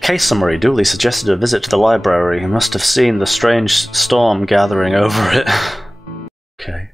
Case summary Dooley suggested a visit to the library. He must have seen the strange storm gathering over it. okay.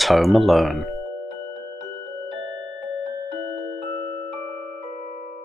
Tome alone.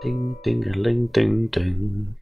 Ding ding a ling ding ding.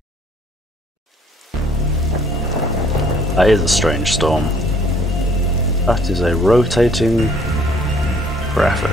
That is a strange storm. That is a rotating graphic.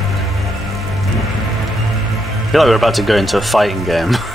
I feel like we're about to go into a fighting game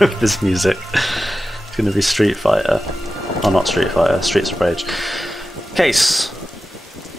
with this music. It's going to be Street Fighter. Oh, not Street Fighter, Streets of Rage. Case.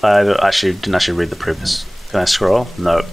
I actually didn't actually read the previous. Can I scroll? Nope.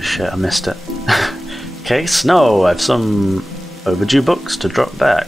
Shit, I missed it. Case? No, I have some overdue books to drop back.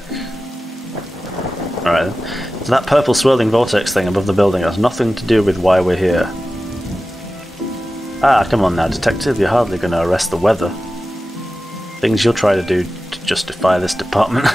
Alright So that purple swirling vortex thing above the building has nothing to do with why we're here. Ah, come on now, detective, you're hardly going to arrest the weather. Things you'll try to do to justify this department.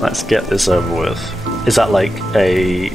Let's get this over with. Is that like a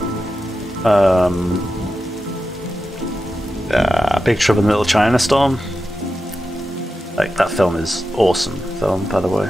um, uh, Big Trouble in the Little China Storm? Like that film is awesome film, by the way.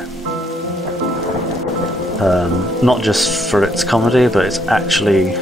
Um, not just for its comedy, but it's actually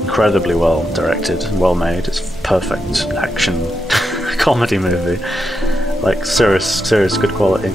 incredibly well directed and well made. It's perfect action comedy movie, like serious, serious good quality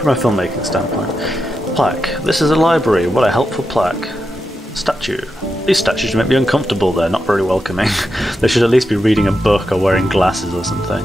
from a filmmaking standpoint. Plaque. This is a library. What a helpful plaque. Statue. These statues make me uncomfortable. They're not very welcoming. they should at least be reading a book or wearing glasses or something.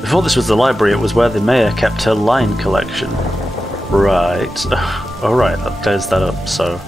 Before this was the library, it was where the mayor kept her line collection. Right. Alright, that clears that up, so.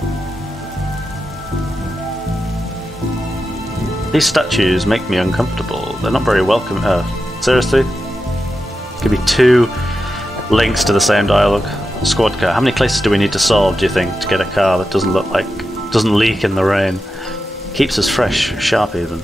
These statues make me uncomfortable. They're not very welcome. Uh, seriously? Could be two links to the same dialogue. Squad car. How many places do we need to solve, do you think, to get a car that doesn't look like. doesn't leak in the rain? Keeps us fresh, sharp even.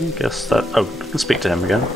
I guess that. Oh, I can speak to him again.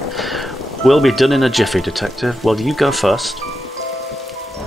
We'll be done in a jiffy, detective. Well, you go first.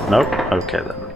Nope. Okay then.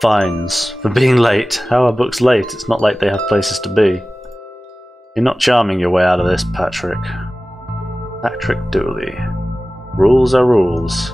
Fines for being late. How are books late? It's not like they have places to be. You're not charming your way out of this, Patrick. Patrick Dooley. Rules are rules.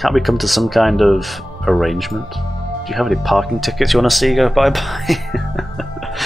Can't we come to some kind of arrangement? Do you have any parking tickets you want to see go bye bye?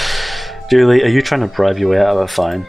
Dooley, are you trying to bribe your way out of a fine?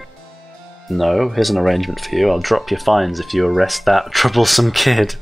No, here's an arrangement for you. I'll drop your fines if you arrest that troublesome kid.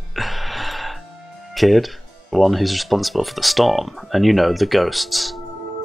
Kid? The one who's responsible for the storm. And you know, the ghosts.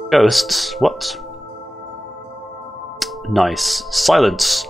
Ghosts? What? Nice. Silence.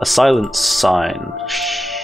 A silence sign. Shh.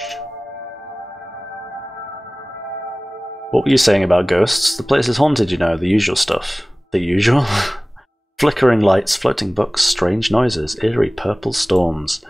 What were you saying about ghosts? The place is haunted, you know, the usual stuff. The usual? Flickering lights, floating books, strange noises, eerie purple storms.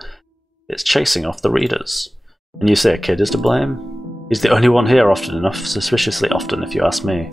It's chasing off the readers. And you say a kid is to blame? He's the only one here often enough, suspiciously often if you ask me.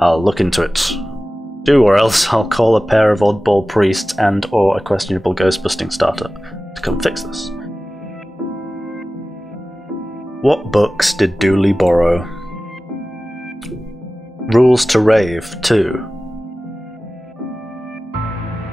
I'll look into it. Do or else I'll call a pair of oddball priests and or a questionable ghost-busting startup to come fix this. What books did Dooley borrow? Rules to Rave 2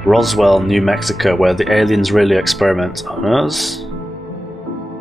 Roswell, New Mexico, where the aliens really experiment oh, on us.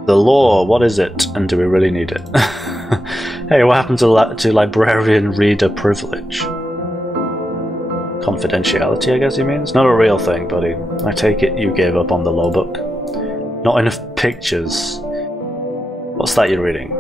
The law, what is it, and do we really need it? hey, what happened to, li to librarian reader privilege? Confidentiality, I guess he means? Not a real thing, buddy. I take it you gave up on the law book. Not enough pictures. What's that you're reading?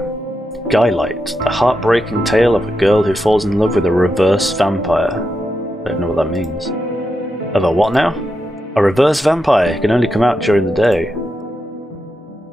Guylight, the heartbreaking tale of a girl who falls in love with a reverse vampire. I don't know what that means. Of a what now? A reverse vampire can only come out during the day.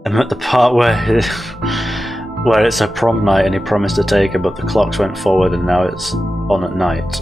I'm at the part where where it's a prom night and he promised to take her, but the clocks went forward and now it's on at night.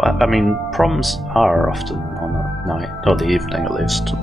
I mean, proms are often on at night, or the evening at least.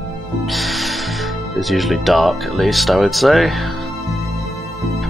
It's usually dark, at least, I would say.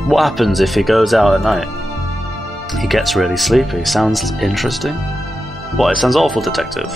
What happens if he goes out at night? He gets really sleepy. Sounds interesting. Why, it sounds awful, detective.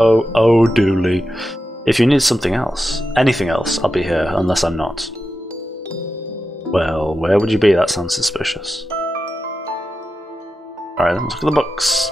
Oh, oh, Dooley. If you need something else, anything else, I'll be here, unless I'm not. Well, where would you be? That sounds suspicious. Alright, let's look at the books.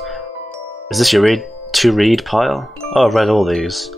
Is this your read to read pile? Oh, I've read all these.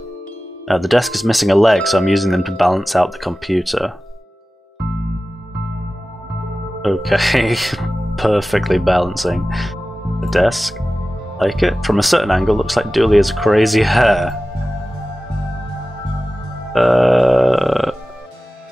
Uh, the desk is missing a leg, so I'm using them to balance out the computer. Okay, perfectly balancing the desk. Like it. From a certain angle, looks like Dooley has crazy hair. Uh,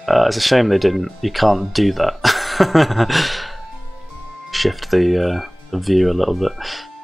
uh, it's a shame they didn't. You can't do that. Shift the, uh, the view a little bit.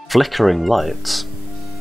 Flickering lights.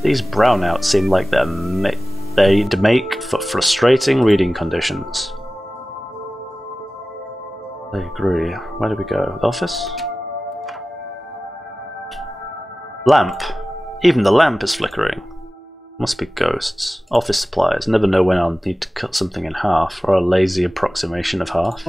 These brownouts seem like they're ma they make for frustrating reading conditions. I agree. Where do we go? Office? Lamp. Even the lamp is flickering. Must be ghosts. Office supplies. Never know when I'll need to cut something in half, or a lazy approximation of half.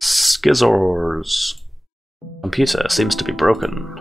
Skizzors. Computer seems to be broken.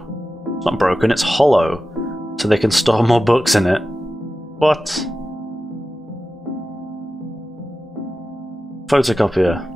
It's not broken, it's hollow, so they can store more books in it. What? Photocopier.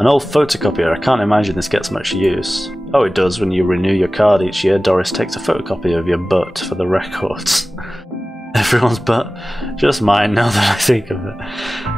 An old photocopier, I can't imagine this gets much use. Oh, it does when you renew your card each year. Doris takes a photocopy of your butt for the records. Everyone's butt. Just mine now that I think of it.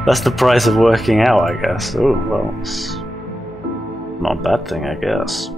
That's the price of working out, I guess. Oh, well, it's not a bad thing, I guess.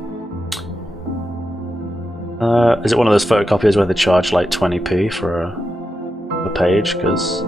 Uh, is it one of those photocopiers where they charge like 20p for a, a page? Because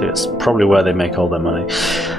it's probably where they make all their money.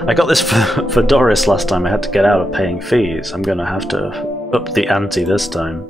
I got this for, for Doris last time. I had to get out of paying fees. I'm going to have to up the ante this time.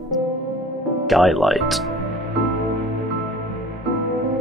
Skylight.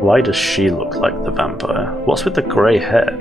Why does she look like the vampire? What's with the grey head?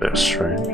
Bit strange.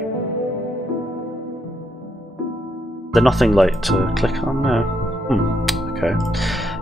There's nothing like to click on now. Hmm, okay.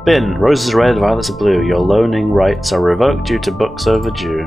Bin, roses are red, violets are blue. Your loaning rights are revoked due to books overdue.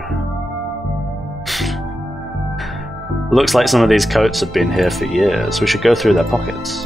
Looks like some of these coats have been here for years. We should go through their pockets.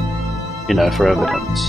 You know, for evidence.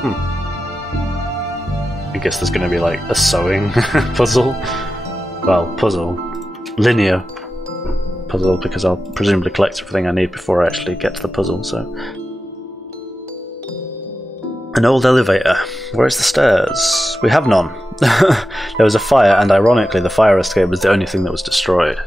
Hmm. I guess there's going to be like a sewing puzzle. Well, puzzle. Linear puzzle, because I'll presumably collect everything I need before I actually get to the puzzle, so. An old elevator. Where's the stairs? We have none. there was a fire, and ironically, the fire escape was the only thing that was destroyed.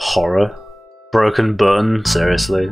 Horror. Broken button, seriously.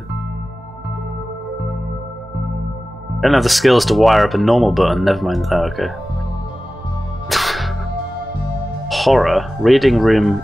I don't have the skills to wire up a normal button, never mind. Oh, okay. Horror. Reading room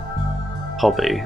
hobby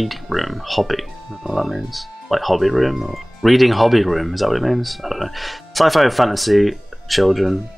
reading room hobby. I don't know what that means. Like hobby room or reading hobby room. Is that what it means? I don't know. Sci-fi fantasy children.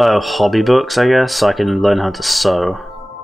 Oh, hobby books, I guess. So I can learn how to sew.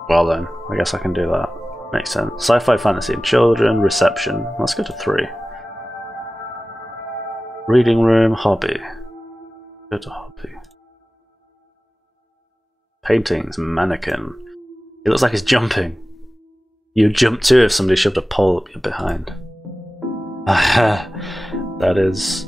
Well then, I guess I can do that. Makes sense. Sci-fi fantasy and children reception. Let's go to three. Reading room hobby. Go to hobby. Paintings mannequin. It looks like it's jumping. You jump too if somebody shoved a pole up your behind. Aha, that is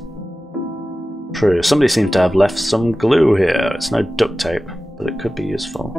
true. Somebody seems to have left some glue here. It's no duct tape, but it could be useful.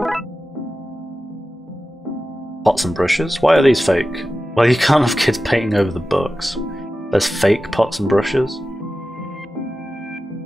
Pots and brushes? Why are these fake? Well, you can't have kids painting over the books. There's fake pots and brushes.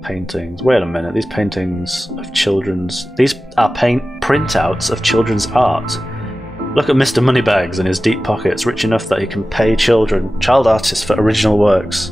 Paintings. Wait a minute. These paintings of children's. These are paint printouts of children's art. Look at Mr. Moneybags and his deep pockets, rich enough that he can pay children, child artists for original works.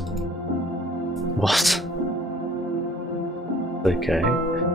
What? Okay.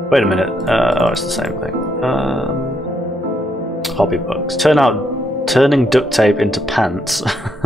Wait a minute. Uh, oh, it's the same thing. Um, hobby books. Turn out, turning duct tape into pants.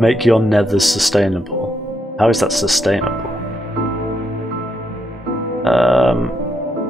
Make your nethers sustainable. How is that sustainable? Um,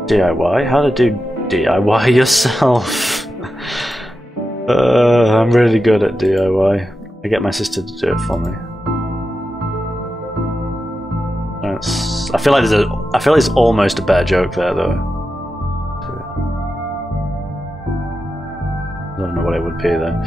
DIY. How to do DIY yourself? Uh, I'm really good at DIY. I get my sister to do it for me. That's, I feel like there's a. I feel like it's almost a bad joke there, though. I don't know what it would be though.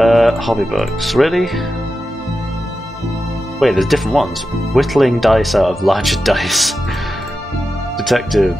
Uh, hobby books, really? Wait, there's different ones. Whittling dice out of larger dice. Detective.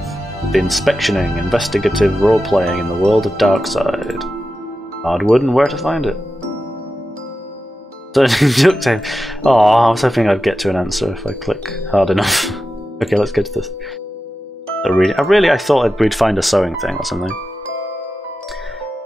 The inspectioning, investigative role playing in the world of Darkside. Hardwood and where to find it. So duct tape. Oh, I was hoping I'd get to an answer if I click hard enough. okay, let's get to this. The reading. I really, I thought we'd find a sewing thing or something.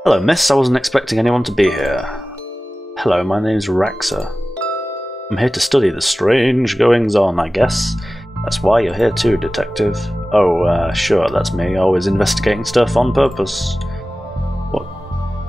Hello, miss. I wasn't expecting anyone to be here. Hello, my name's Raxa. I'm here to study the strange goings on, I guess. That's why you're here too, detective. Oh, uh, sure, that's me, always investigating stuff on purpose.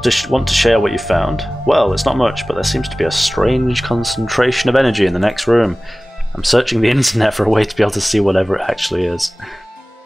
Just want to share what you found? Well, it's not much, but there seems to be a strange concentration of energy in the next room. I'm searching the internet for a way to be able to see whatever it actually is.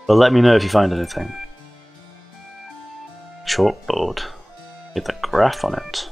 But let me know if you find anything. Chalkboard. With a graph on it.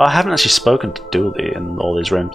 I haven't actually spoken to Dooley in all these rooms.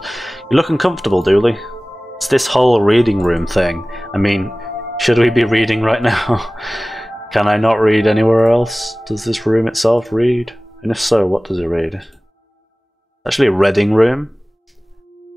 You look uncomfortable, Dooley. It's this whole reading room thing. I mean, should we be reading right now? Can I not read anywhere else? Does this room itself read? And if so, what does it read? Actually, a Reading room.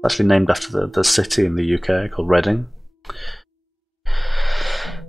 Actually named after the, the city in the UK called Reading.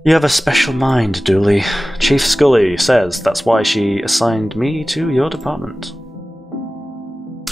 You have a special mind, Dooley. Chief Scully says that's why she assigned me to your department.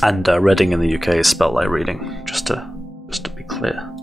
And uh, Reading in the UK is spelled like reading, just to just to be clear.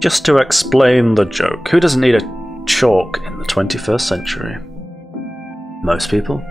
Just to explain the joke, who doesn't need a chalk in the 21st century? Most people.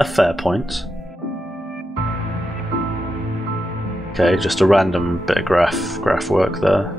A fair point. Okay, just a random bit of graph graph work there.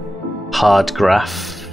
Hard graph.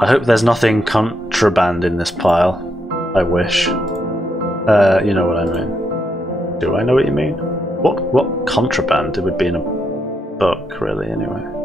I hope there's nothing contraband in this pile. I wish. Uh, you know what I mean. Do I know what you mean? What what contraband it would be in a book, really, anyway.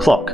Clock.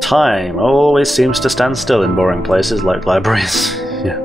Time always seems to stand still in boring places like libraries. yeah.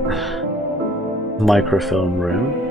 Microfilm room.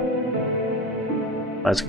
That's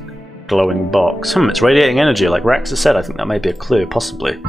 glowing box. Hmm, it's radiating energy, like Rax has said. I think that may be a clue, possibly.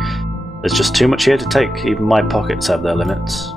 There's just too much here to take. Even my pockets have their limits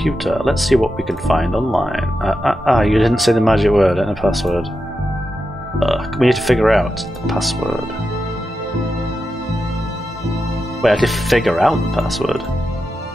computer. Let's see what we can find online. Ah, uh, uh, uh, you didn't say the magic word and the password. we need to figure out the password. Wait, I did figure out the password.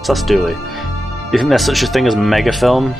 So that's Dooley. Do you think there's such a thing as megafilm?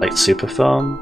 Like superfilm?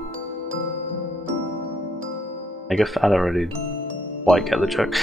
Mega. I don't really quite get the joke.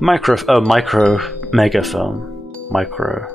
Micro. Oh, micro megafilm. Micro.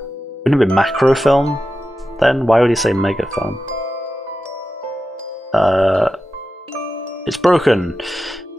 Wouldn't it be macrofilm then? Why would he say megafilm? Uh, it's broken.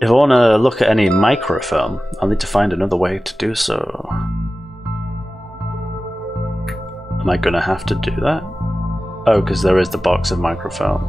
If I want to look at any microfilm, I'll need to find another way to do so. Am I going to have to do that? Oh, because there is the box of microfilm.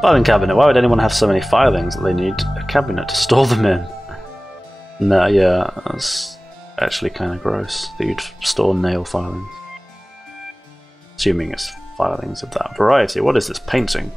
Filing cabinet. Why would anyone have so many filings that they need a cabinet to store them in? No, yeah, that's actually kind of gross that you'd store nail filings. Assuming it's filings of that variety. What is this painting?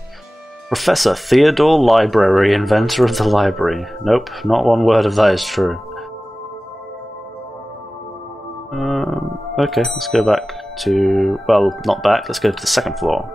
Professor Theodore Library, inventor of the library. Nope, not one word of that is true. Um, okay, let's go back to, well, not back, let's go to the second floor.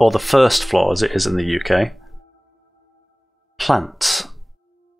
Or the first floor, as it is in the UK. Plant.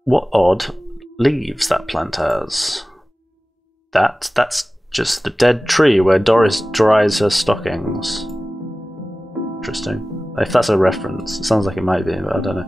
What odd leaves that plant has that. That's just the dead tree where Doris dries her stockings. Interesting. If that's a reference, it sounds like it might be, but I don't know.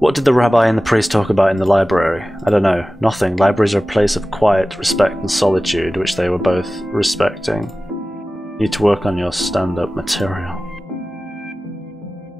What did the rabbi and the priest talk about in the library? I don't know. Nothing. Libraries are a place of quiet, respect, and solitude, which they were both respecting. You need to work on your stand-up material.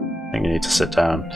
I think you need to sit down.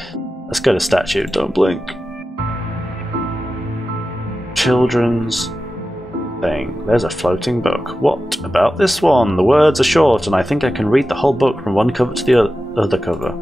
Let's go to statue. Don't blink. Children's thing. There's a floating book. What about this one? The words are short, and I think I can read the whole book from one cover to the other cover.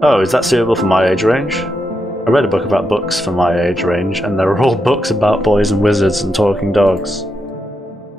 Oh, is that suitable for my age range? I read a book about books for my age range, and they're all books about boys and wizards and talking dogs.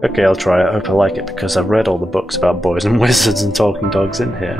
Okay, I'll try it. I hope I like it because I've read all the books about boys and wizards and talking dogs in here.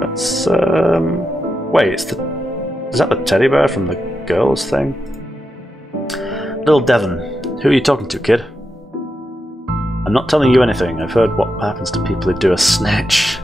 That's, um... Wait, is, the... is that the teddy bear from the girls thing? Little Devon, who are you talking to, kid? I'm not telling you anything. I've heard what happens to people who do a snitch.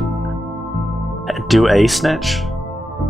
Do a snitch?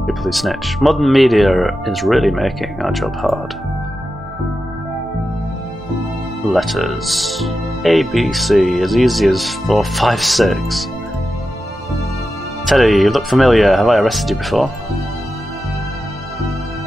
People who snitch. Modern media is really making our job hard. Letters. ABC, as easy as 456. Teddy, you look familiar. Have I arrested you before?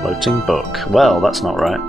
Floating book. Well, that's not right.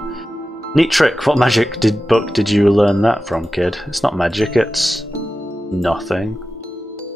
Neat trick. What magic did book did you learn that from, kid? It's not magic, it's nothing.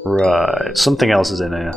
Right, something else is in here.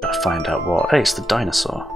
Gotta find out what. Hey, it's the dinosaur.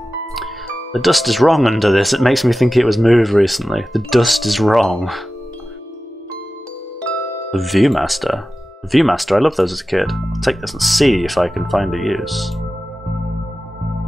The dust is wrong under this. It makes me think it was moved recently. The dust is wrong. The Viewmaster. The Viewmaster, I love those as a kid. I'll take this and see if I can find a use.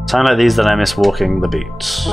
Time like these that I miss walking the beats.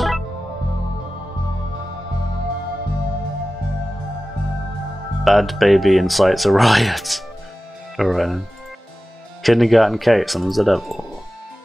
Bad baby incites a riot. Alright. Kindergarten Kate summons the devil.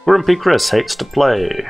Grumpy Chris hates to play.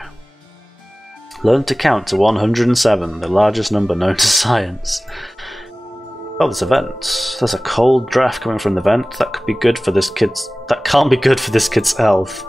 Learn to count to 107, the largest number known to science. Oh, there's a vent. There's a cold draft coming from the vent. That could be good for this kid's... That can't be good for this kid's health.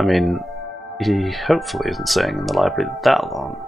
I mean, he hopefully isn't staying in the library that long.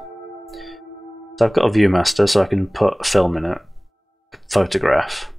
So I've got a Viewmaster, so I can put a film in it. Photograph.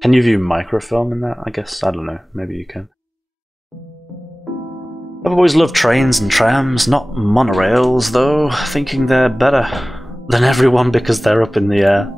Can you view microfilm in that? I guess. I don't know. Maybe you can. I've always loved trains and trams, not monorails, though, thinking they're better than everyone because they're up in the air.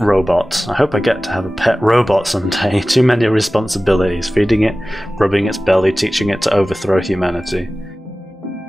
Robot. I hope I get to have a pet robot someday. Too many responsibilities. Feeding it, rubbing its belly, teaching it to overthrow humanity.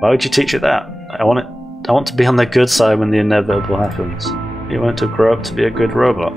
Why would you teach it that? I want it I want to be on the good side when the inevitable happens. You want to grow up to be a good robot.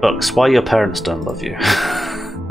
Books, why your parents don't love you.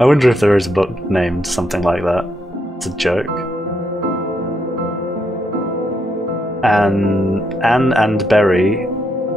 I wonder if there is a book named something like that. It's a joke. And Anne and Barry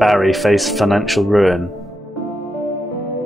Barry face financial ruin.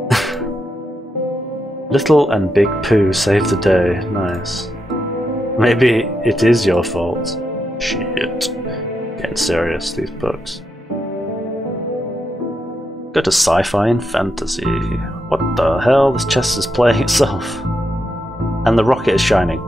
Little and Big Pooh save the day. Nice. Maybe it is your fault. Shit. Getting serious, these books. Go to sci-fi and fantasy. What the hell? This chest is playing itself. And the rocket is shining.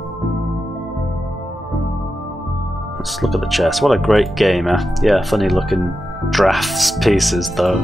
Let's look at the chest. What a great game, eh? Yeah, funny looking drafts pieces though.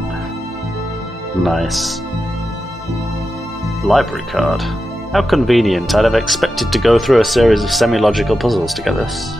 Nice. Library card. How convenient. I'd have expected to go through a series of semi-logical puzzles to get this.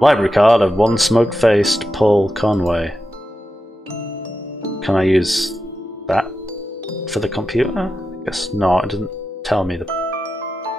Library card of one smoke-faced Paul Conway. Can I use that for the computer? I guess not. It didn't tell me the.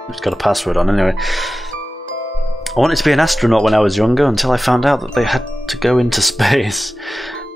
It's got a password on anyway. I wanted to be an astronaut when I was younger until I found out that they had to go into space.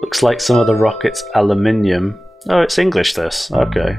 Looks like some of the rocket's aluminium. Oh, it's English. This okay.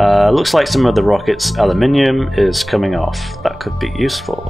Uh, looks like some of the rocket's aluminium is coming off. That could be useful.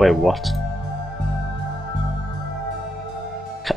Wait, what? Can,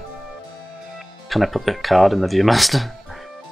can I put the card in the Viewmaster?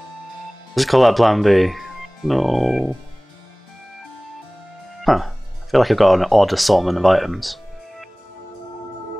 Let's call that Plan B. No. Huh. I feel like I've got an odd assortment of items.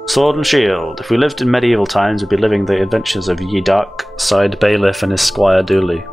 Sword and Shield. If we lived in medieval times, we'd be living the adventures of Ye Dark Side Bailiff and his squire Dooley.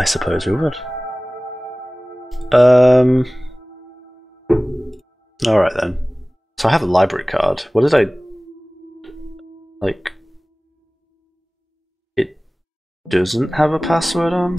I suppose we would. Um. Alright then. So I have a library card. What did I. Like. It doesn't have a password on?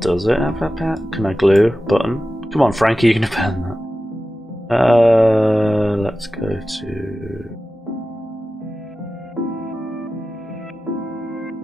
Does it have a? Can I glue button? Come on, Frankie, you can depend that. Uh, let's go to.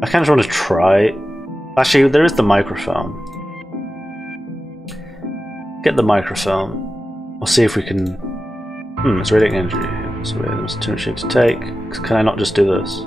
I kind of want to try Actually, there is the microfilm. Get the microfilm. We'll see if we can... Hmm, it's reading injury. So there's too much to take. Can I not just do this?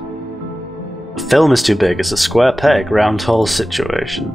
The film is too big. It's a square peg, round hole situation.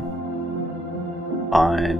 Fine.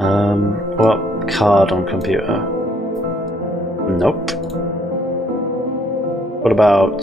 Um, what card on computer? Nope. What about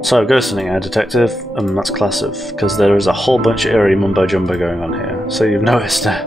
so, ghost hunting a detective, um, that's class of, because there is a whole bunch of eerie mumbo jumbo going on here. So you've noticed uh,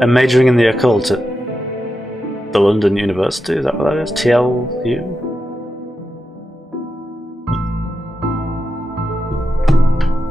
I'm majoring in the occult at the London University, is that what that is? TLU?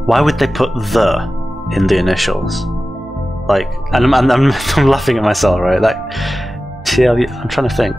Why would they put the in the initials? Like, and I'm, I'm, I'm laughing at myself, right? Like, TL. I'm trying to think.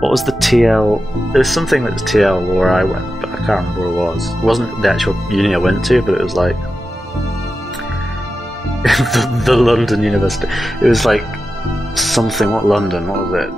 What was the TL? There's something that was TL where I went, but I can't remember what it was. It wasn't the actual uni I went to, but it was like the, the London University. It was like something. What London? What was it?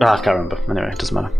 Ah, I can't remember. Anyway, it doesn't matter.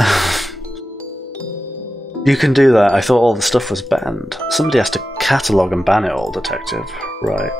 you can do that. I thought all the stuff was banned. Somebody has to catalogue and ban it all, detective. Right.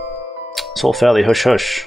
It's all fairly hush hush.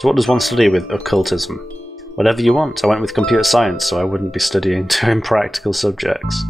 So, what does one study with occultism? Whatever you want. I went with computer science, so I wouldn't be studying two impractical subjects.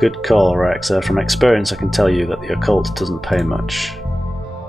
Good call, Rex. Uh, from experience, I can tell you that the occult doesn't pay much.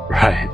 Right.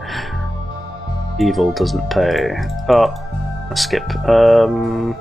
Evil doesn't pay. Oh, skip. Um,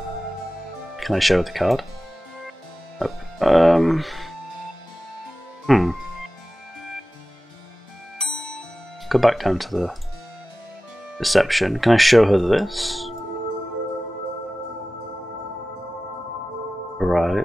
can I show the card? Nope. Um, hmm. Go back down to the reception. Can I show her this? Right.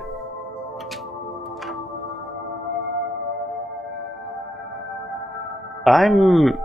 I'm.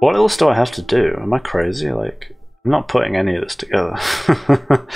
What else do I have to do? Am I crazy? Like, I'm not putting any of this together. I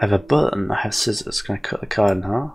have a button. I have scissors. Can I cut the card in half?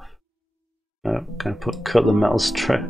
No. Can I put cut the metal strip?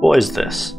What is this?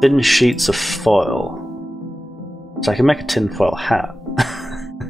Thin sheets of foil. So I can make a tinfoil hat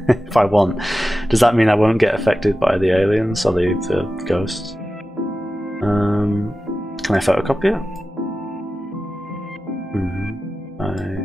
if I want. Does that mean I won't get affected by the aliens or the, the ghosts? Um, can I photocopy it? Mm-hmm. I.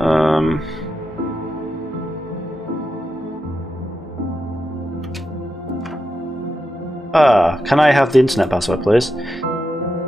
Um. Ah, can I have the internet password, please?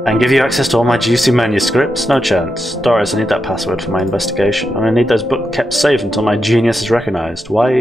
And give you access to all my juicy manuscripts? No chance. Doris, I need that password for my investigation. And I need those books kept safe until my genius is recognized. Why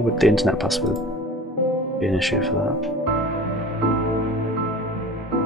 would the internet password be an issue for that?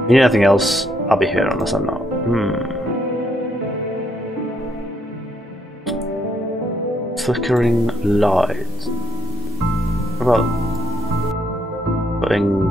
You Need anything else? I'll be here unless I'm not. Hmm. Flickering light. What about putting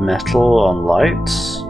metal on lights?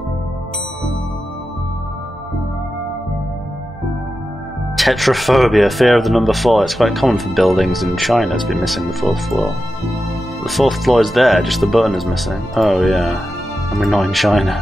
Tetraphobia, fear of the number four. It's quite common for buildings in China to be missing the fourth floor. The fourth floor is there, just the button is missing. Oh yeah. I'm annoying China.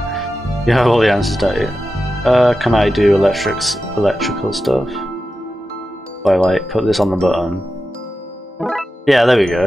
You have all the answers, don't you? Uh, can I do electrics, electrical stuff? I like put this on the button. Yeah, there we go.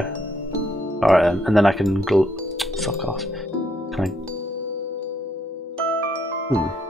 Alright then, and then I can go. Fuck off. Can I. Hmm.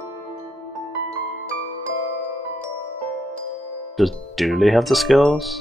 Does Dooley have the skills?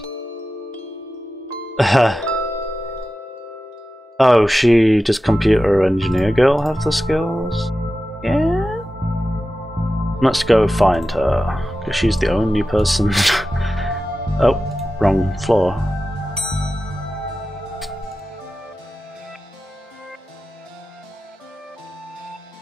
oh, she does computer engineer girl have the skills? Yeah. Let's go find her, because she's the only person. oh, wrong floor.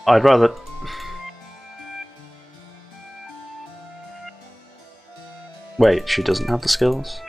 I'd rather. Wait, she doesn't have the skills?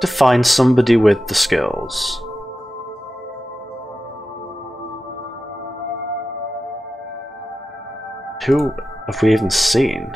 To find somebody with the skills. Who have we even seen?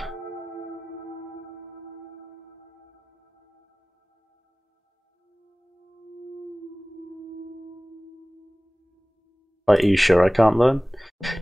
Are you sure I can't learn?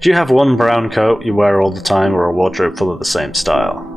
Do you have one brown coat you wear all the time or a wardrobe full of the same style?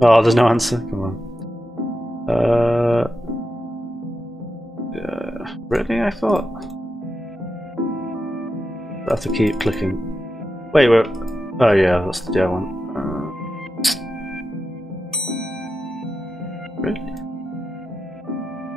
Oh, there's no answer? Come on. Uh, uh really? I thought... I have to keep clicking. Wait, wait. Oh yeah, that's the other one. Uh, really?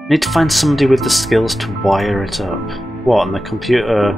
Need to find somebody with the skills to wire it up. What, and the computer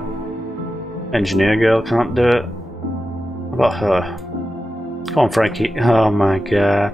engineer girl can't do it? About her? Come on, Frankie. Oh my god.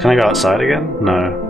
Can I go outside again? No.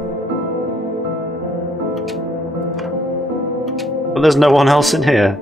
But there's no one else in here.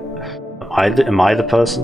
Am I the, am I the person?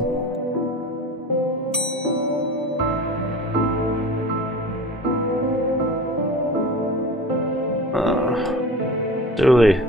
Uh, Dooley.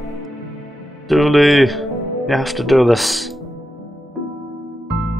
Dooley. You have to do this.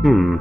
Hmm.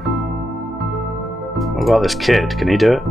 What about this kid? Can he do it?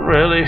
Really?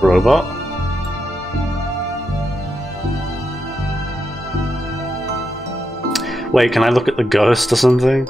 Robot? Wait, can I look at the ghost or something?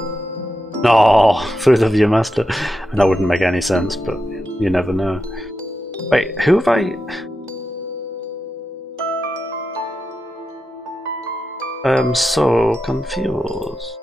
No, through the Viewmaster. And that wouldn't make any sense, but you never know. Wait, who have I... I'm so confused.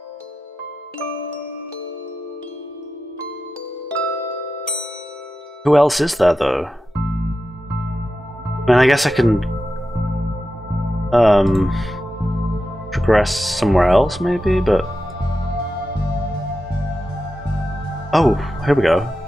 Who else is there, though? I mean, I guess I can... Um... Progress somewhere else, maybe, but... Oh, here we go.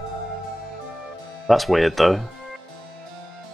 That's weird, though.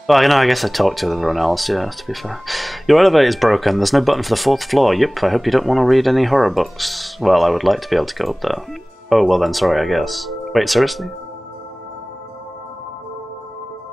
Well, you know, I guess I talked to everyone else, yeah, to be fair. Your elevator is broken. There's no button for the fourth floor. Yep, I hope you don't want to read any horror books. Well, I would like to be able to go up there. Oh, well then, sorry, I guess. Wait, seriously?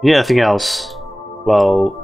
Yeah, anything else? Well...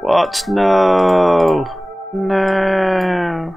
What? No! No!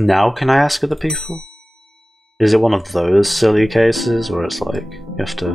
Now can I ask other people? Is it one of those silly cases where it's like, you have to...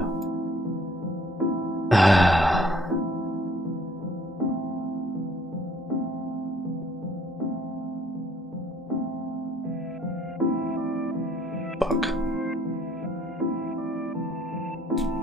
Fuck.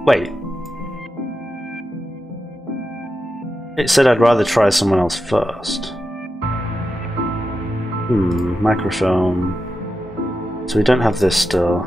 Wait. It said I'd rather try someone else first. Hmm, microphone. So we don't have this still.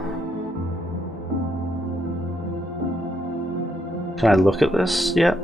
Can I look at this yet?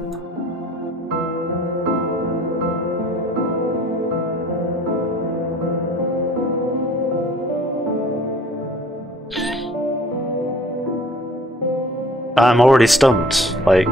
I'm already stumped. Like,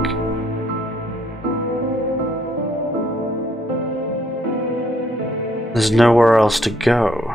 There's nowhere else to go.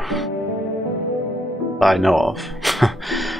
I know of.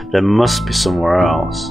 there must be somewhere else.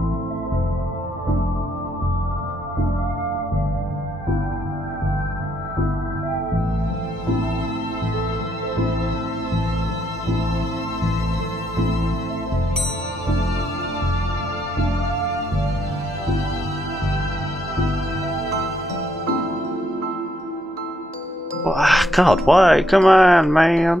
God, why? Come on, man.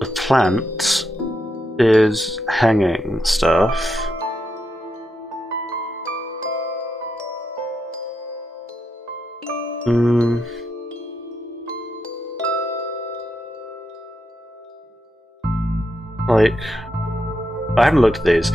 The plant is hanging stuff. Hmm. Like, I haven't looked at these.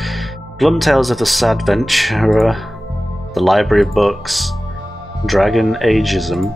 Glum Tales of the Sad Venturer, the Library of Books, Dragon Ageism,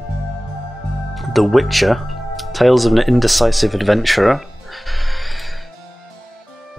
The Witcher, Tales of an Indecisive Adventurer,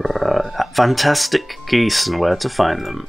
uh, Fantastic Geese and Where to Find Them,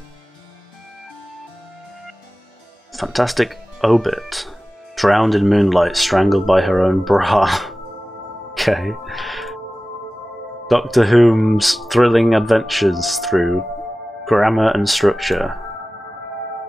Fantastic Obit, Drowned in Moonlight, Strangled by Her Own Bra. okay. Doctor Whom's Thrilling Adventures Through Grammar and Structure,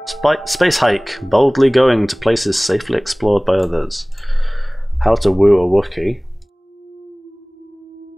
Space hike, boldly going to places safely explored by others. How to woo a Wookiee.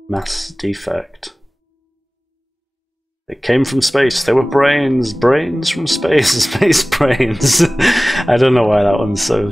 Mass defect. They came from space. They were brains. Brains from space. Space brains. I don't know why that one's so.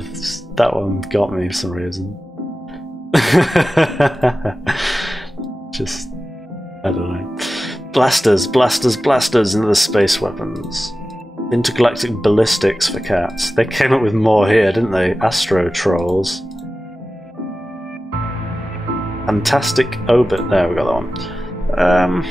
That one got me for some reason. Just. I don't know. Blasters, blasters, blasters into the space weapons. Intergalactic ballistics for cats. They came up with more here, didn't they? Astro trolls. Fantastic obit. There, we got that one. Um.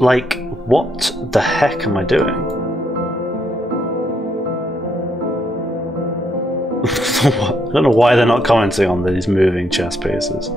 Like, what the heck am I doing? I don't know why they're not commenting on these moving chess pieces.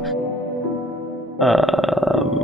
Um,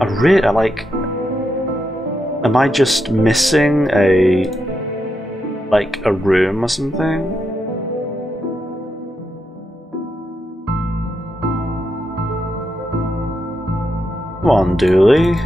I really like. Am I just missing a like a room or something? Come on, Dooley.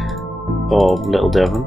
Or Little Devon.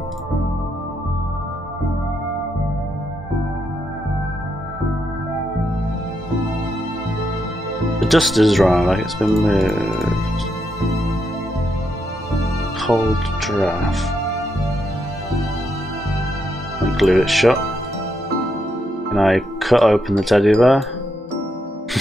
Dust is like it's been moved. Cold draft. I glue it shut. Can I cut open the teddy bear?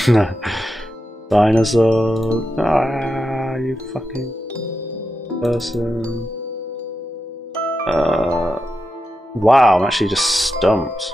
no. Dinosaur. Ah, you fucking person. Uh, wow, I'm actually just stumped.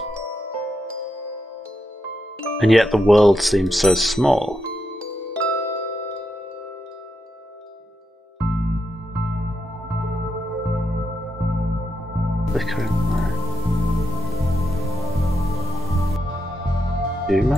And yet the world seems so small.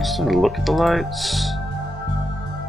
You must look at the lights.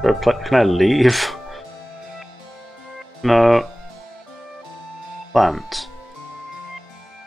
Can I leave? No. Plant.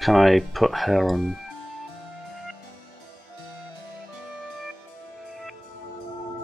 Can I put hair on?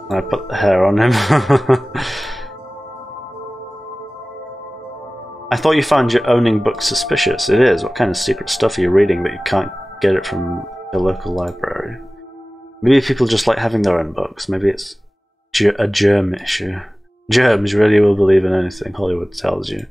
Can I put the hair on him? I thought you found your owning book suspicious. It is. What kind of secret stuff are you reading that you can't get it from the local library? Maybe people just like having their own books. Maybe it's a germ issue. Germs really will believe in anything Hollywood tells you.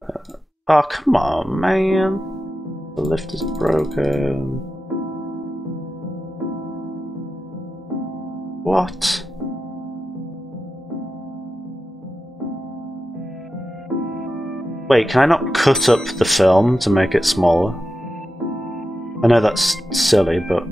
Uh, oh, come on, man. The lift is broken. What? Wait, can I not cut up the film to make it smaller? I know that's silly, but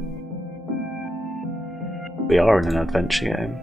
we are in an adventure game.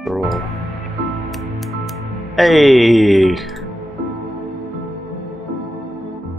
After all. Hey!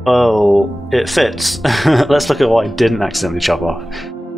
Oh, it fits. Let's look at what I didn't accidentally chop off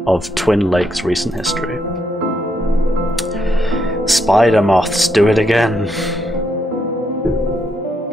of Twin Lakes' recent history. Spider moths do it again.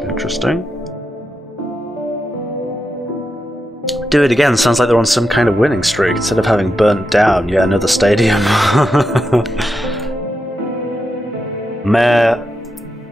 Interesting. Do it again sounds like they're on some kind of winning streak instead of having burnt down yet another stadium. Mayor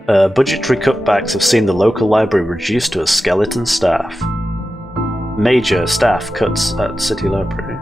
uh, budgetary cutbacks have seen the local library reduced to a skeleton staff. Major staff cuts at City Library.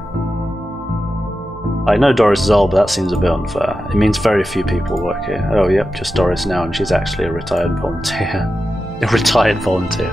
I know Doris is old, but that seems a bit unfair. It means very few people work here. Oh, yep, just Doris now, and she's actually a retired volunteer. a retired volunteer.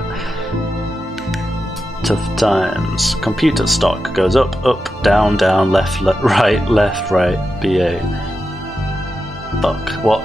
Tough times. Computer stock goes up, up, down, down, left, le right, left, right, BA. Fuck. What?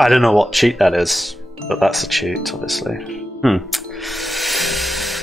I don't know what cheat that is, but that's a cheat, obviously. Hmm.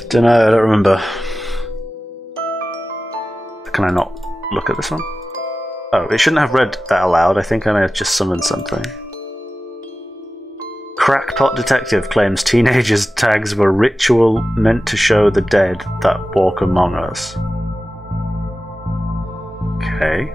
Don't know, I don't remember. Can I not look at this one? Oh, it shouldn't have read that aloud. I think I may have just summoned something. Crackpot Detective claims teenagers' tags were ritual meant to show the dead that walk among us. Okay.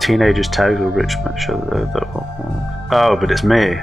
Teenagers tags with Richmond show the, the, Oh, but it's me.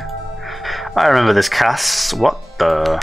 I remember this cast. What the?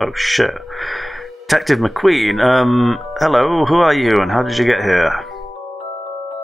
Oh shit. Detective McQueen, um, hello, who are you and how did you get here?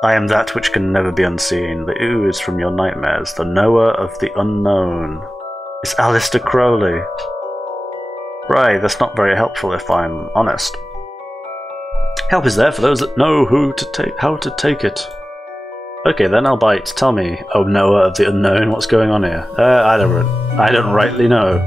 I am that which can never be unseen, the ooze from your nightmares, the knower of the unknown. It's Aleister Crowley. Right, that's not very helpful if I'm honest. Help is there for those that know who to take, how to take it. Okay, then I'll bite. Tell me, oh knower of the unknown, what's going on here? Uh, I don't, I don't rightly know,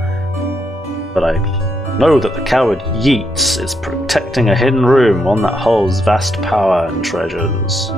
but I know that the coward Yeats is protecting a hidden room, one that holds vast power and treasures.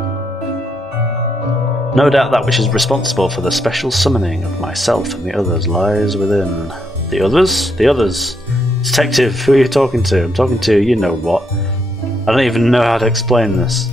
No doubt that which is responsible for the special summoning of myself and the others lies within. The others? The others. Detective, who are you talking to? I'm talking to you know what. I don't even know how to explain this.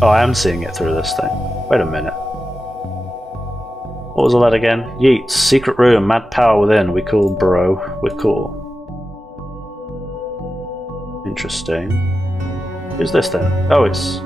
Oh, I am seeing it through this thing. Wait a minute. What was all that again? Yeats, secret room, mad power within. We cool, bro. We're cool. Interesting. Who's this then? Oh, it's.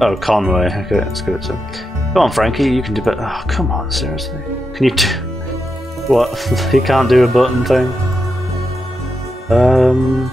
Oh, Conway. Okay, that's good. him. Come on, Frankie, you can do better. Oh, come on, seriously. Can you do. What? he can't do a button thing? Um.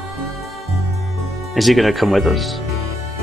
Is he going to come with us?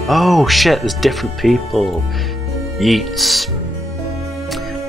Oh shit, there's different people. Yeats.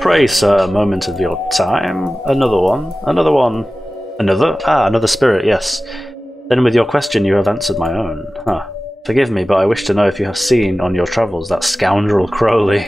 Pray, sir, moment of your time. Another one. Another one. Another? Ah, another spirit, yes. Then with your question you have answered my own. Huh. Forgive me, but I wish to know if you have seen on your travels that scoundrel Crowley.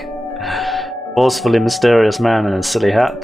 Forcefully mysterious man in a silly hat.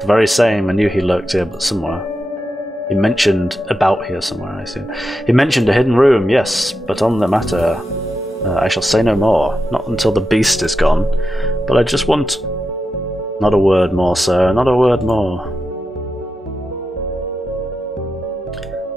The very same, I knew he lurked here, but somewhere. He mentioned about here somewhere, I assume. He mentioned a hidden room, yes, but on the matter, uh, I shall say no more. Not until the beast is gone. But I just want not a word more, sir. Not a word more.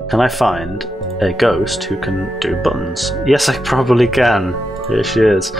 Can I find a ghost who can do buttons? Yes, I probably can. Here she is.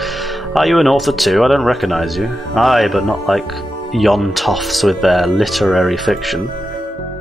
Are you an author too? I don't recognise you. Aye, but not like yon toffs with their literary fiction.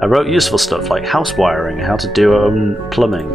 I wrote useful stuff like house wiring, how to do own plumbing.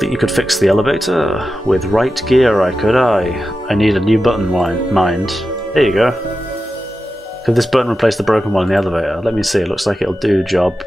Think you could fix the elevator? With right gear I could, I. I need a new button mind. There you go. Could this button replace the broken one in the elevator? Let me see, it looks like it'll do job.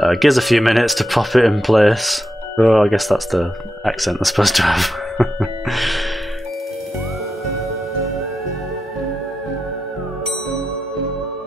Uh, gives a few minutes to pop it in place. Oh, I guess that's the accent they're supposed to have.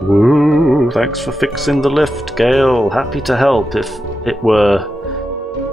Woo! Thanks for fixing the lift, Gale. Happy to help if it were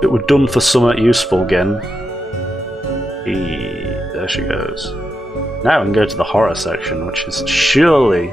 it were done for somewhat useful again. E there she goes. Now we can go to the horror section, which is surely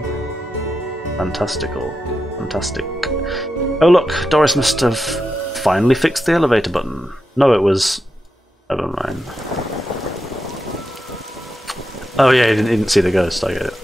fantastical. Fantastic. Oh look, Doris must have finally fixed the elevator button. No, it was... Never mind. Oh yeah, you didn't, didn't see the ghost, I get it.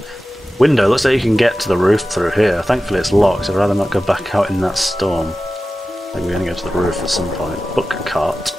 Window, looks like you can get to the roof through here. Thankfully it's locked, I'd rather not go back out in that storm. I think we're going to go to the roof at some point. Book cart.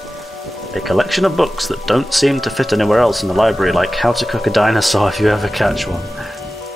A collection of books that don't seem to fit anywhere else in the library, like How to Cook a Dinosaur if you ever catch one.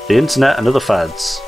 The Internet and Other Fads.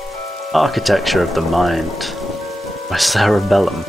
Architecture of the Mind. By Cerebellum.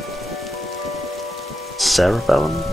Cerebellum?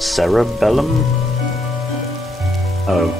Cerebellum? Oh.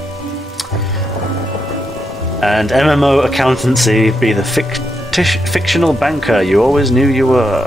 And MMO Accountancy be the fictional banker you always knew you were.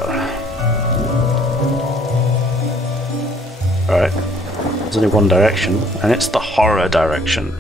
Alright. There's only one direction, and it's the horror direction.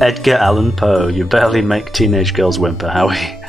Edgar Allan Poe, you barely make teenage girls whimper, Howie.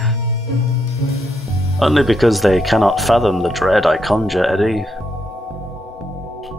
Only because they cannot fathom the dread I conjure, Eddie.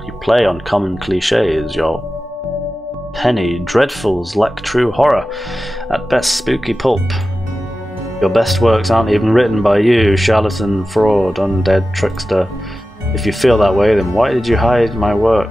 You play on common cliches, your penny dreadfuls lack true horror, at best spooky pulp. Your best works aren't even written by you, charlatan, fraud, undead trickster. If you feel that way, then why did you hide my work?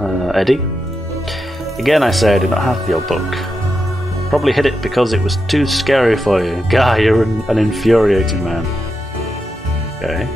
Uh, Eddie? Again, I say I do not have your book. Probably hid it because it was too scary for you. Guy, you're an, an infuriating man. Okay.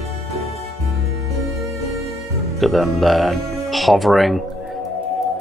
Look at them there, hovering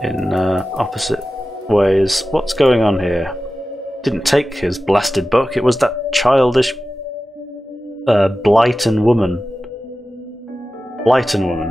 in uh, opposite ways. What's going on here? Didn't take his blasted book, it was that childish uh, Blyton woman Blyton woman.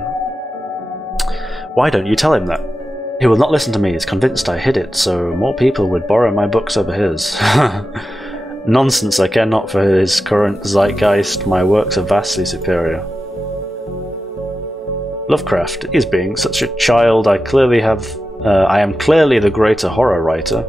Why don't you tell him that? He will not listen to me, he's convinced I hid it, so more people would borrow my books over his. Nonsense, I care not for his current zeitgeist, my works are vastly superior. Lovecraft is being such a child, I clearly have... Uh, I am clearly the greater horror writer.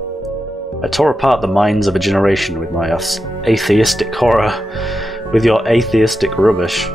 I tore apart the minds of a generation with my atheistic horror, with your atheistic rubbish.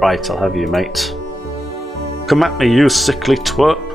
Right, I'll have you, mate. Come at me, you sickly twerp!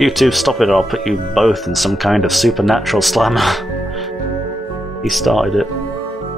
You two stop it or I'll put you both in some kind of supernatural slammer. he started it.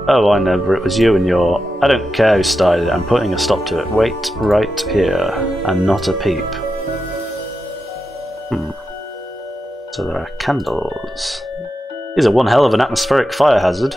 Oh, I never. It was you and your... I don't care who started it. I'm putting a stop to it. Wait right here. And not a peep. Hmm. So there are candles. These are one hell of an atmospheric fire hazard.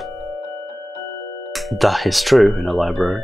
That is true in a library.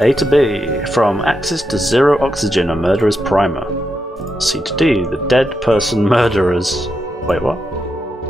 A to B. From axis to zero oxygen, a murderer's primer. C to D. The dead person murderers. Wait, what?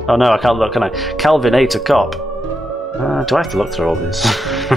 Oh no, I can't look, can I? Calvin A to cop. Uh, do I have to look through all these?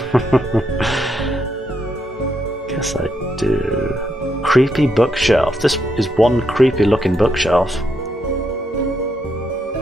Guess I do. Creepy bookshelf. This is one creepy looking bookshelf.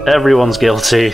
Everyone's guilty.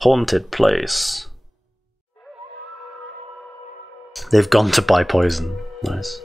Haunted place. They've gone to buy poison. Nice.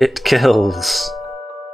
It kills.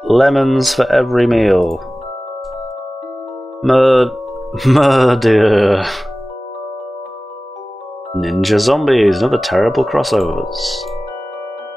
Lemons for every meal. Mur murder. Ninja zombies, another terrible crossovers.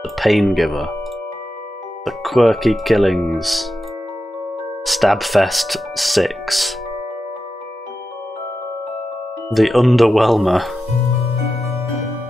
The Pain Giver. The Quirky Killings. Stabfest 6. The Underwhelmer.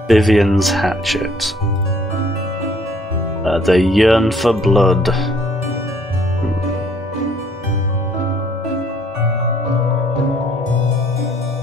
Vivian's Hatchet. Uh, they Yearn for Blood. Hmm.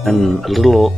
And a little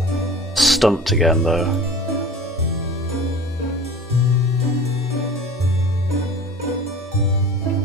stumped again, though.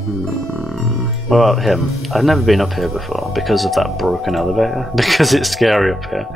Hmm. About him? I've never been up here before because of that broken elevator. Because it's scary up here.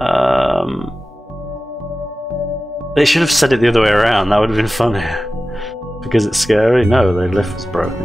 Um, they should have said it the other way around. That would have been funny. because it's scary. No, the lift was broken.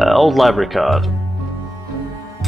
Uh, old library card.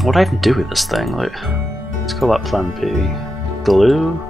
What do I even do with this thing? Like, let's call that Plan B glue?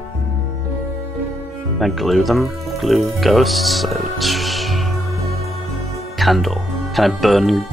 I glue them? Glue ghosts? Candle. Can I burn...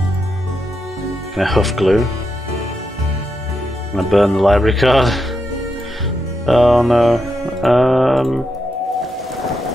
Can I huff glue? Can I burn the library card? Oh no. Um...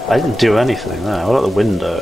I didn't do anything there. What about the window?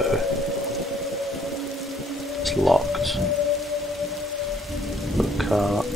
It's locked. Book cart.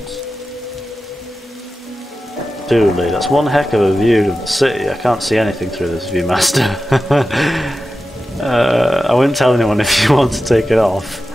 Dooley, that's one heck of a view of the city. I can't see anything through this Viewmaster. uh, I wouldn't tell anyone if you want to take it off.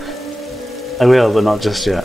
I will, but not just yet.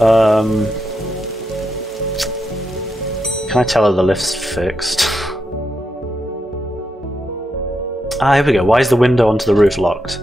Um, can I tell her the lift's fixed? Ah, here we go. Why is the window onto the roof locked?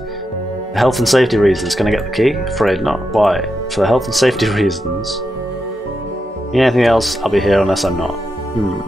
Health and safety reasons. Can I get the key? Afraid not. Why? For the health and safety reasons. Anything else, I'll be here unless I'm not. Hmm.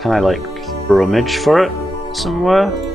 Can I, like, rummage for it somewhere?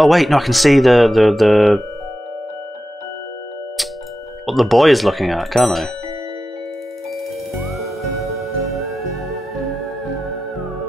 Oh wait, no, I can see the the the what the boy is looking at, can't I?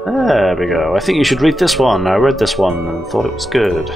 There we go. I think you should read this one. I read this one and thought it was good.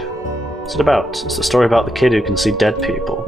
What's it about? It's a story about the kid who can see dead people.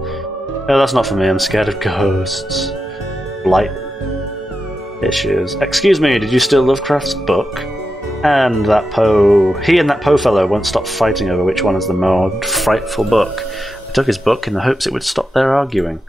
No, that's not for me. I'm scared of ghosts. Light issues. Excuse me, did you steal Lovecraft's book? And that Poe... He and that Poe fellow won't stop fighting over which one is the more frightful book. I took his book in the hopes it would stop their arguing.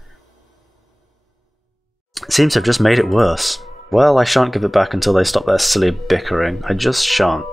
It seems to have just made it worse. Well, I shan't give it back until they stop their silly bickering. I just shan't.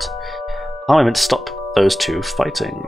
How am I meant to stop those two fighting?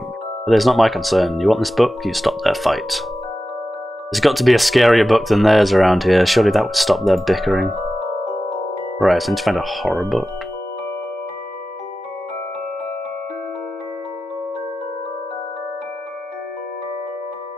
But it's not my concern. You want this book? You stop their fight. There's got to be a scarier book than theirs around here. Surely that would stop their bickering. Right, I need to find a horror book.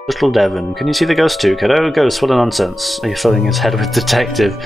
Little Devon, can you see the ghost too, kiddo? Ghost, what a nonsense. Are you filling his head with detective?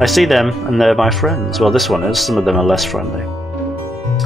I see them, and they're my friends. Well, this one is. Some of them are less friendly.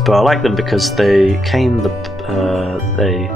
But I like them because they came the... Uh, they...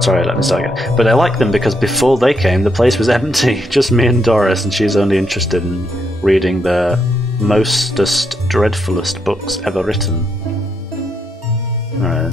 Sorry, let me start again. But I like them because before they came, the place was empty. Just me and Doris, and she's only interested in reading the mostest, dreadfulest books ever written. Alright.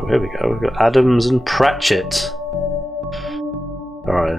Oh, here we go. We've got Adams and Pratchett. Alright.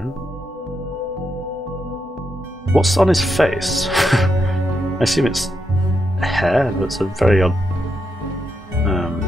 What's on his face? I assume it's hair, but it's a very odd um,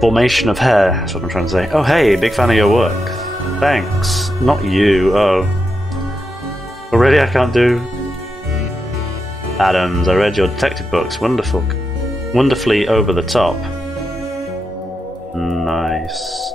formation of hair, that's what I'm trying to say. Oh hey, big fan of your work. Thanks. Not you, oh. Already I can't do Adams, I read your detective books. Wonderful wonderfully over the top. Nice.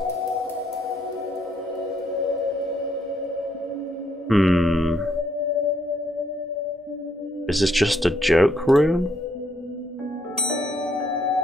Hmm. Is this just a joke room?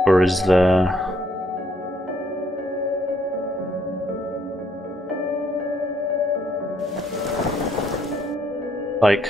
Or is there... Like...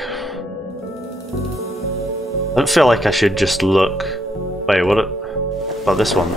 I don't feel like I should just look Wait, what... About this one?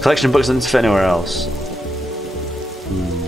Collection of books doesn't fit anywhere else. Hmm.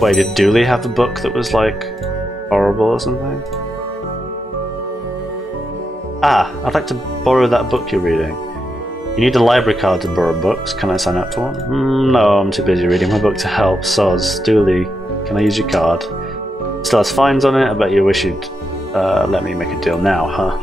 Wait, did Dooley have a book that was like horrible or something? Ah, I'd like to borrow that book you're reading. You need a library card to borrow books. Can I sign up for one? Mm, no, I'm too busy reading my book to help. Soz, Dooley, can I use your card? Still has fines on it. I bet you wish you'd uh, let me make a deal now, huh?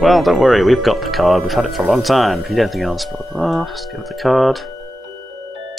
Well, don't worry. We've got the card. We've had it for a long time. If you need anything else, blah, blah, let's give the card.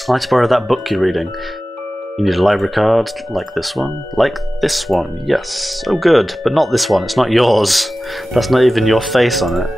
I'd like to borrow that book you're reading. You need a library card like this one. Like this one, yes. Oh, good, but not this one. It's not yours. That's not even your face on it.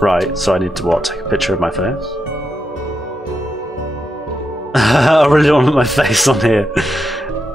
Right, so I need to what? Take a picture of my face? I really don't want my face on here.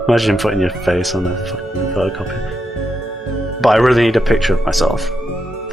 Imagine putting your face on a fucking photocopy. But I really need a picture of myself.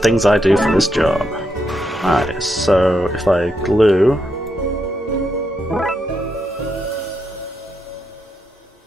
Things I do for this job. Alright, so if I glue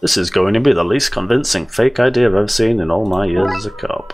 This is going to be the least convincing fake idea I've ever seen in all my years as a cop.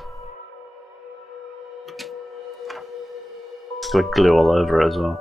Got glue all over it as well.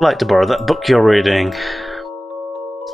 I'd like to borrow that book you're reading.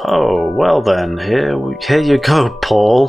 Oh, well then, here, we, here you go, Paul.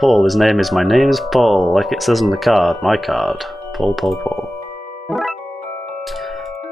Paul, his name is My Name is Paul, like it says on the card, my card. Paul, Paul, Paul.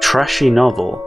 Trashy novel.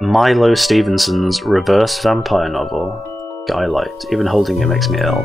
Milo Stevenson's reverse vampire novel, Guy Light. Even holding it makes me ill.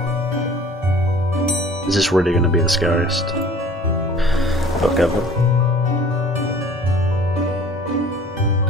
Is this really going to be the scariest book ever?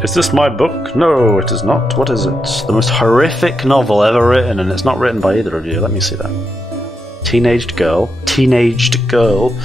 Is this my book? No, it is not. What is it? The most horrific novel ever written, and it's not written by either of you. Let me see that. Teenaged girl. Teenaged girl.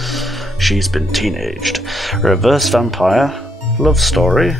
She's been teenaged. Reverse vampire. Love story.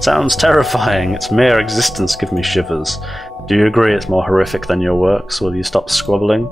Sounds terrifying. Its mere existence gives me shivers. Do you agree it's more horrific than your works? Will you stop squabbling?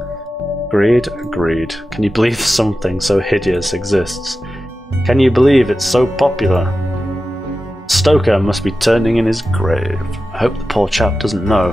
Agreed? Agreed. Can you believe something so hideous exists? Can you believe it's so popular? Stoker must be turning in his grave. I hope the poor chap doesn't know.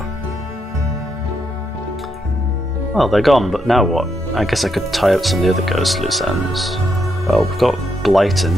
Well, they're gone, but now what? I guess I could tie up some of the other ghost loose ends. Well, we've got Blyton,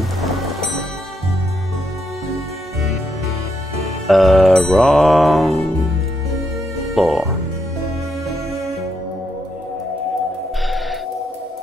Uh, wrong floor.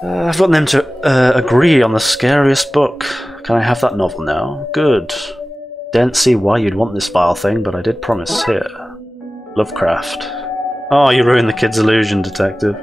Uh, I've gotten them to uh, agree on the scariest book. Can I have that novel now? Good. Didn't see why you'd want this vile thing, but I did promise. Here. Lovecraft. Oh, you ruined the kid's illusion, detective.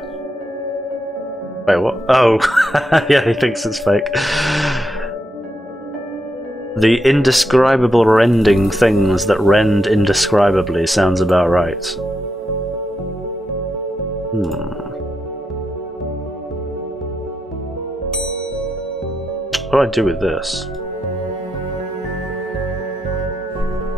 Wait, what? Oh, yeah, he thinks it's fake. The indescribable rending things that rend indescribably sounds about right. Hmm. What do I do with this?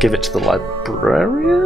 Give it to the librarian?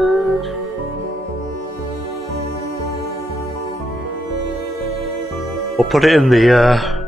Or put it in the, uh,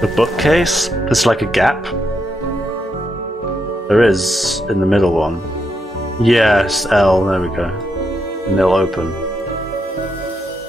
the bookcase? There's like a gap. There is in the middle one. Yes, L, there we go. And they'll open.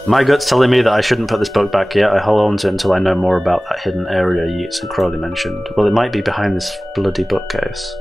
My gut's telling me that I shouldn't put this book back yet. I hold on to it until I know more about that hidden area Yeats and Crowley mentioned. Well, it might be behind this bloody bookcase.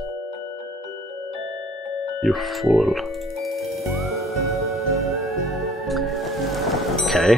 You fool. Okay.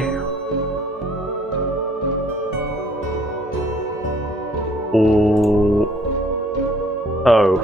Oh.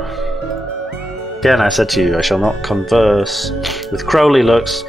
Again I said to you, I shall not converse with Crowley looks,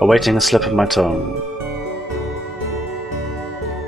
awaiting a slip of my tongue.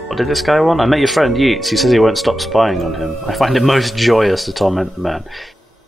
What did this guy want? I met your friend Yeats. He says he won't stop spying on him. I find it most joyous to torment the man.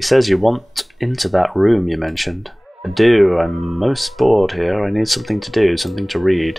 He says you want into that room you mentioned. I do. I'm most bored here. I need something to do, something to read.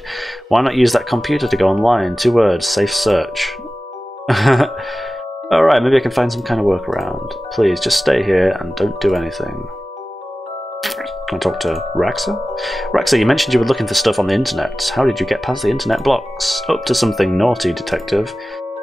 Why not use that computer to go online? Two words, safe search. Alright, maybe I can find some kind of workaround. Please, just stay here and don't do anything. Can I talk to Raxa? Raxa, you mentioned you were looking for stuff on the internet. How did you get past the internet blocks? Up to something naughty, detective.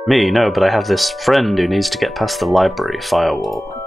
Me, no, but I have this friend who needs to get past the library firewall.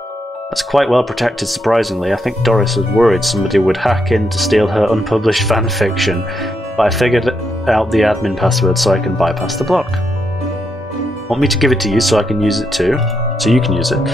That's quite well protected, surprisingly. I think Doris was worried somebody would hack in to steal her unpublished fanfiction, but I figured out the admin password so I can bypass the block. Want me to give it to you so I can use it too? So you can use it?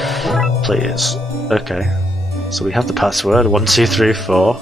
Please. Okay. So we have the password, 1234.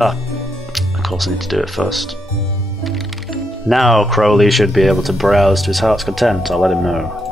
Ah, of course I need to do it first. Now Crowley should be able to browse to his heart's content, I'll let him know.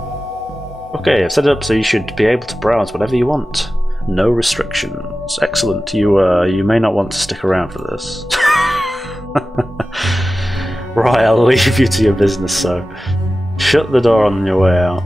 Okay, I've set it up so you should be able to browse whatever you want. No restrictions. Excellent. You uh, you may not want to stick around for this. right, I'll leave you to your business, so. Shut the door on your way out.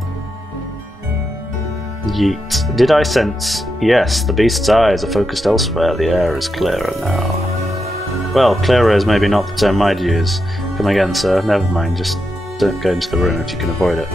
Yeet. Did I sense? Yes, the beast's eyes are focused elsewhere. The air is clearer now. Well, clearer is maybe not the term I'd use. Come again, sir. Never mind. Just don't go into the room if you can avoid it.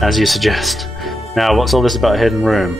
As you suggest. Now, what's all this about a hidden room?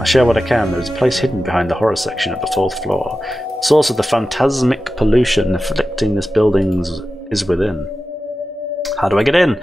I share what I can. There is a place hidden behind the horror section at the fourth floor. The Source of the phantasmic pollution afflicting this building is within. How do I get in?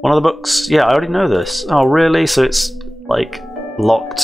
One of the books. Yeah, I already know this. Oh, really? So it's like locked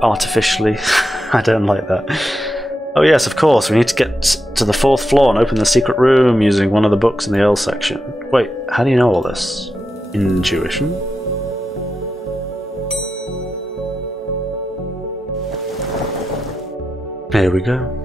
artificially. I don't like that. Oh yes, of course. We need to get to the fourth floor and open the secret room using one of the books in the Earl section. Wait, how do you know all this? Intuition? Here we go.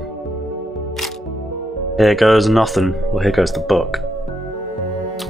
Here goes nothing. Well, here goes the book.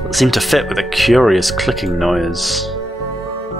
It seemed to fit with a curious clicking noise.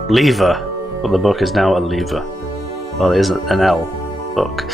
Lever. Well, the book is now a lever. Well, it isn't an L book.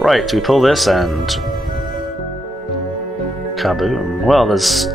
Right, we pull this and... Kaboom. Well, there's...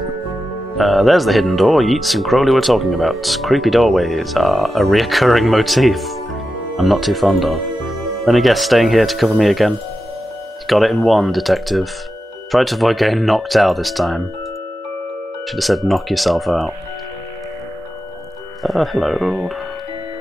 Uh, there's the hidden door Yeats and Crowley were talking about. Creepy doorways are a reoccurring motif I'm not too fond of. Let me guess, staying here to cover me again? Got it in one, detective. Try to avoid getting knocked out this time. Should have said knock yourself out. Uh, hello.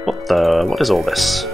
What the... what is all this?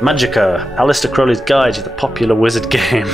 Magicka, Aleister Crowley's guide to the popular wizard game.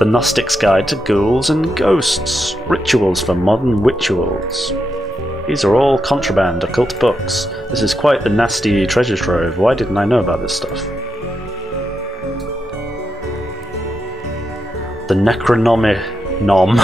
the Gnostic's Guide to Ghouls and Ghosts. Rituals for modern rituals. These are all contraband occult books. This is quite the nasty treasure trove. Why didn't I know about this stuff? The Necronomicon,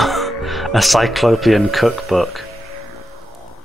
a Cyclopean cookbook.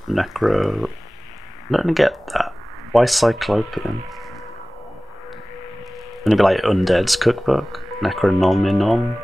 Necro. I don't get that. Why Cyclopean? Wouldn't it be like Undead's cookbook? Necronomicon.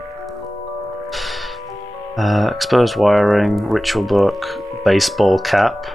Uh, exposed wiring, ritual book, baseball cap.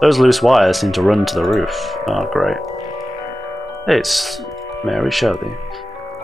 Those loose wires seem to run to the roof. Oh, great. Hey, it's Mary Shelley.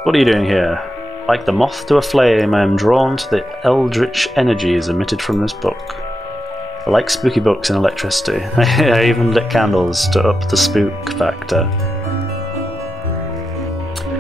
What are you doing here? Like the moth to a flame, I am drawn to the eldritch energies emitted from this book. I like spooky books and electricity. I even lit candles to up the spook factor.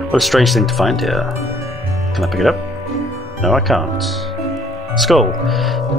What a strange thing to find here. Can I pick it up? No, I can't. Skull.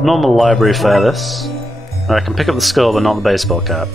Normal library fare, this. I can pick up the skull, but not the baseball cap.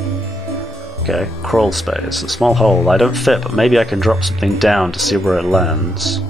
Okay, crawl space. A small hole. I don't fit, but maybe I can drop something down to see where it lands.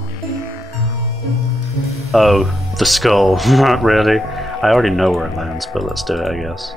Oh, the skull. Not really. I already know where it lands, but let's do it, I guess.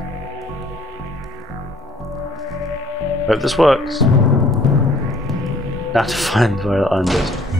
Hope this works. Now to find where it landed.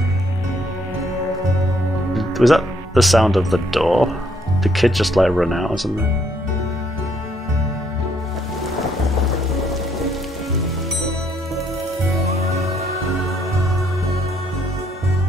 Was that the sound of the door? The kid just like run out or something?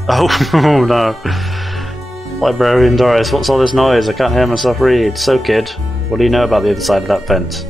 Oh no! Librarian Doris, what's all this noise? I can't hear myself read. So, kid, what do you know about the other side of that fence?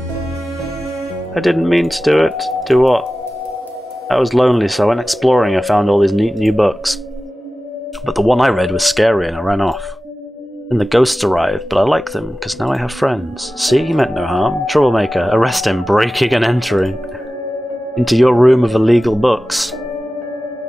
I didn't mean to do it. Do what? I was lonely, so I went exploring. I found all these neat new books. But the one I read was scary and I ran off. Then the ghosts arrived, but I like them because now I have friends. See, he meant no harm. Troublemaker, arrest him, breaking and entering. Into your room of illegal books.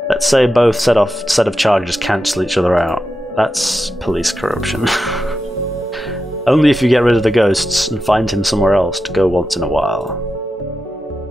Let's say both set off set of charges cancel each other out. That's police corruption. Only if you get rid of the ghosts and find him somewhere else to go once in a while.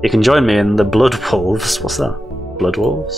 You can join me in the Blood Wolves. What's that? Blood Wolves?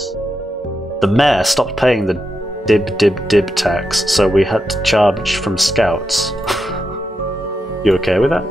The mayor stopped paying the dib dib dib tax, so we had to charge from scouts. you okay with that?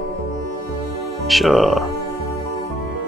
Sure.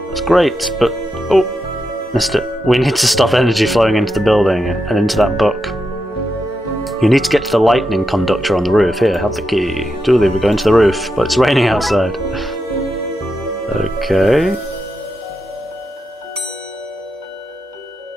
That's great, but oh, missed it. We need to stop energy flowing into the building and into that book. You need to get to the lightning conductor on the roof. Here, have the key. Dooley, we're going to the roof, but it's raining outside. Okay.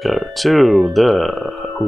Go to the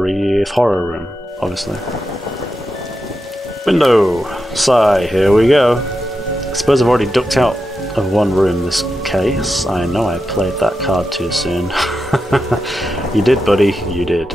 Reef Horror Room, obviously. Window! Sigh, here we go. I suppose I've already ducked out of one room this case. I know I played that card too soon. you did, buddy, you did.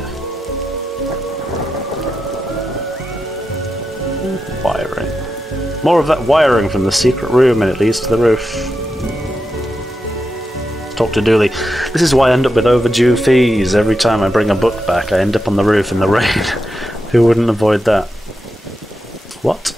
Wiring. More of that wiring from the secret room and it leads to the roof. Talk to Dooley. This is why I end up with overdue fees. Every time I bring a book back, I end up on the roof in the rain. Who wouldn't avoid that? What?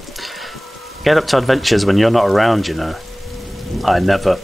Get up to adventures when you're not around, you know. I never.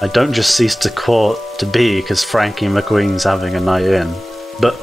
I don't just cease to court to be because Frankie McQueen's having a night in. But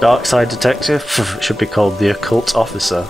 Darkside Detective should be called the Occult Officer.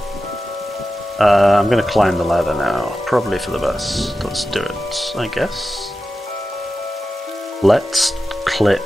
Uh, I'm gonna climb the ladder now. Probably for the best. Let's do it, I guess. Let's click.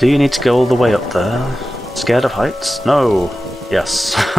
Do you need to go all the way up there? Scared of heights? No. Yes.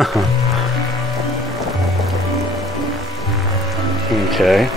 okay.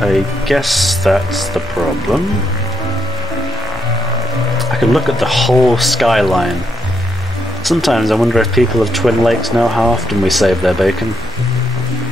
I guess that's the problem. I can look at the whole skyline Sometimes I wonder if people of Twin Lakes know how often we save their bacon.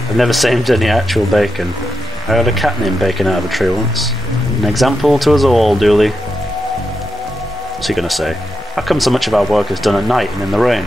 I've never saved any actual bacon. I had a cat named Bacon out of a tree once. An example to us all, Dooley. What's he gonna say? How come so much of our work is done at night and in the rain?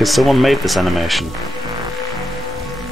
Because someone made this animation.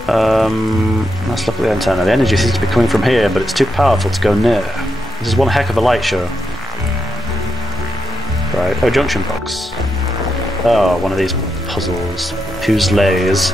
Um, let's look at the antenna. The energy seems to be coming from here, but it's too powerful to go near. This is one heck of a light show. Right, oh, junction box. Oh, one of these puzzles. Puzzles.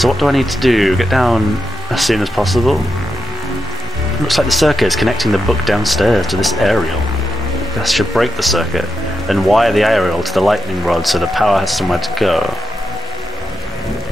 So what do I need to do? Get down as soon as possible? Looks like the circuit is connecting the book downstairs to this aerial. That should break the circuit, then wire the aerial to the lightning rod so the power has somewhere to go.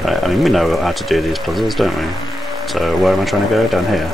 Right, I mean, we know how to do these puzzles, don't we? So where am I trying to go? Down here.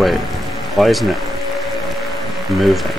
Wait, why isn't it moving?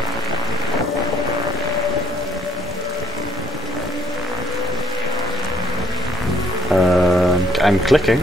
Uh, I'm clicking.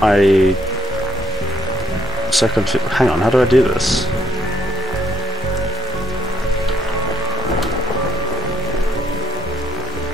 I second hang on, how do I do this?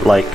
Like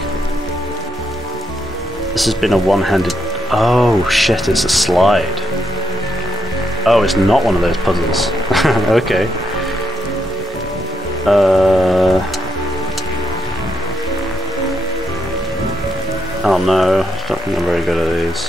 this has been a one-handed... Oh, shit, it's a slide. Oh, it's not one of those puzzles. okay. Uh... I don't think I'm very good at these.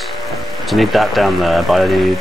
So I need that down there, but I need...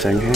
thing here?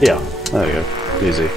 Yeah, there we go. Easy.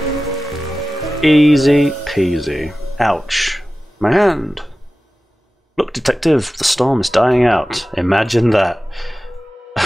Easy peasy. Ouch. My hand. Look, detective, the storm is dying out. Imagine that.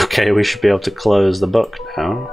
Okay, we should be able to close the book now.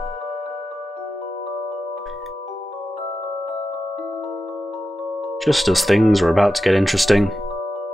Just as things were about to get interesting,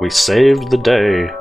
we saved the day.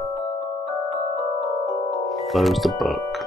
Close the book.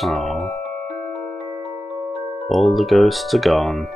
Oh. All the ghosts are gone.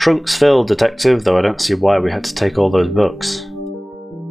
Trunk's filled, detective, though I don't see why we had to take all those books.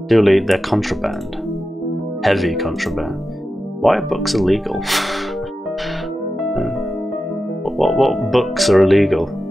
Dooley, they're contraband. Heavy contraband. Why are books illegal? Hmm. What what books are illegal?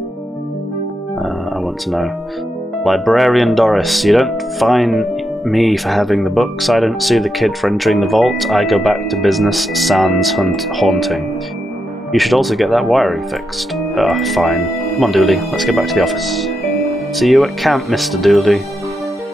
Uh, I want to know. Librarian Doris, you don't fine me for having the books. I don't sue the kid for entering the vault. I go back to business sans hunt haunting. You should also get that wiring fixed. Ah, fine. Come on, Dooley. Let's get back to the office. See you at camp, Mr. Dooley.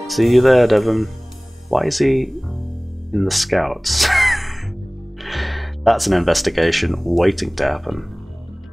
See you there, Devon. Why is he in the scouts? That's an investigation waiting to happen.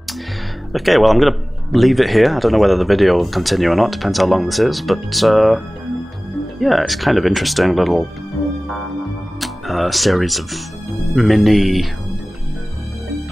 Okay, well, I'm going to leave it here. I don't know whether the video will continue or not, depends how long this is, but uh, yeah, it's kind of interesting little uh, series of mini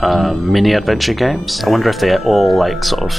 uh, mini adventure games. I wonder if they all like sort of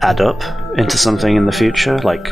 add up into something in the future, like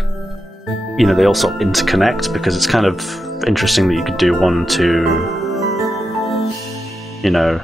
you know they all sort of interconnect because it's kind of interesting that you could do one, two, you know,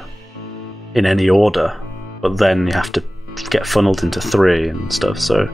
in any order, but then you have to get funneled into three and stuff. So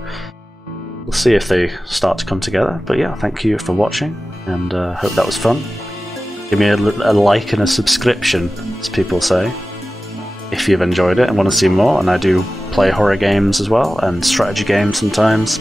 we'll see if they start to come together. But yeah, thank you for watching, and uh, hope that was fun. Give me a, a like and a subscription, as people say, if you've enjoyed it and want to see more. And I do play horror games as well and strategy games sometimes.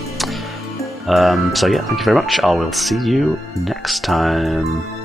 Um, so yeah, thank you very much. I will see you next time.